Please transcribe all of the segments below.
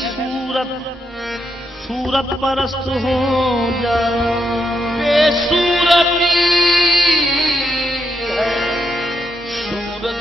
صورت صورت پرست ہو جا۔ بے صورتی ہے۔ صورت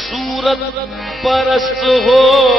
صورت پرست ہو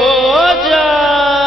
جا۔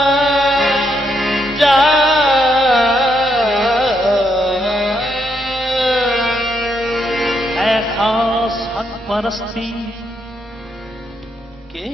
پرستی کے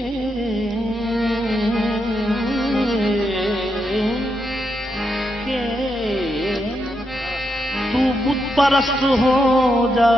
تو بت پرست ہو جا۔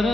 حق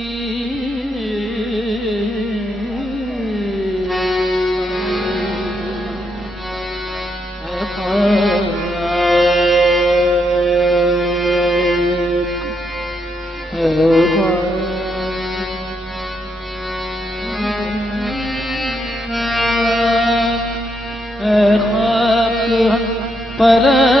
پرستی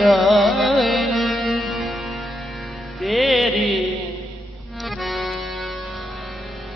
حق تیری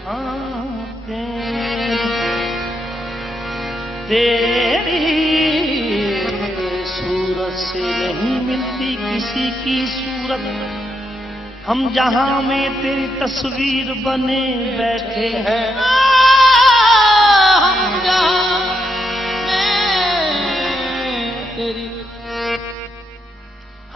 آنکھیں تیری صورت سے نہیں ملتی کسی کی صورت۔ ہم جہاں میں تیری تصویر بنے بیٹھے ہیں۔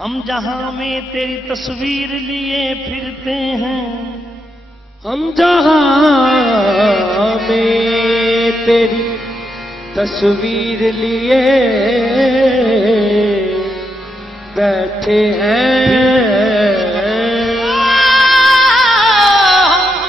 ہم جہاں میں تیری تصویر لیے پھرتے ہیں۔ ہم جہاں میں تیری تصویر لیے بیٹھے ہیں۔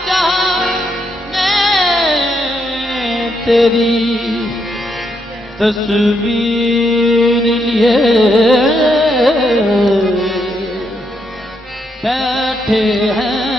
جہاں تیری تصویر لیے بیٹھے ہیں۔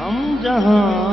ہم جہاں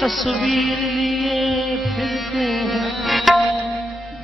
تصویر لیے پھرتے ہیں۔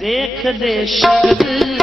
دیکھ دے شکل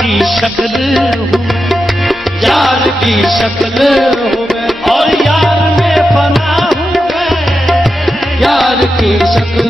کی شکل ہوں یار کی شکل ہوں میں اور یار میں فنا ہوں میں یار کی شکل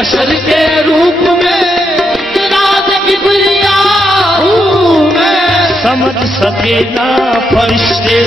بشر کے روپ میں ہوں میں۔ سمجھ سکے نا فرشتے،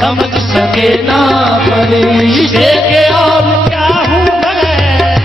سمجھ سکے نا فرشتے کے اور کیا ہوں میں۔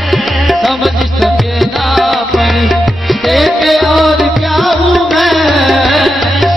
سمجھ سکے نا فرشتے کے اور کیا ہوں میں۔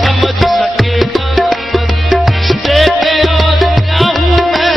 سمجھ سکے نا فرشتے کے اور کیا ہوں میں۔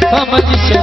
سمجھ سکے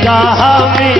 نگاہ میں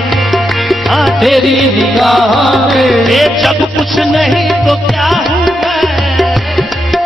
ہاں تیری نگاہ میں۔ جب کچھ نہیں تو کیا ہوں میں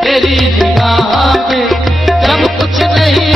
تیری نگاہ میں جب کچھ نہیں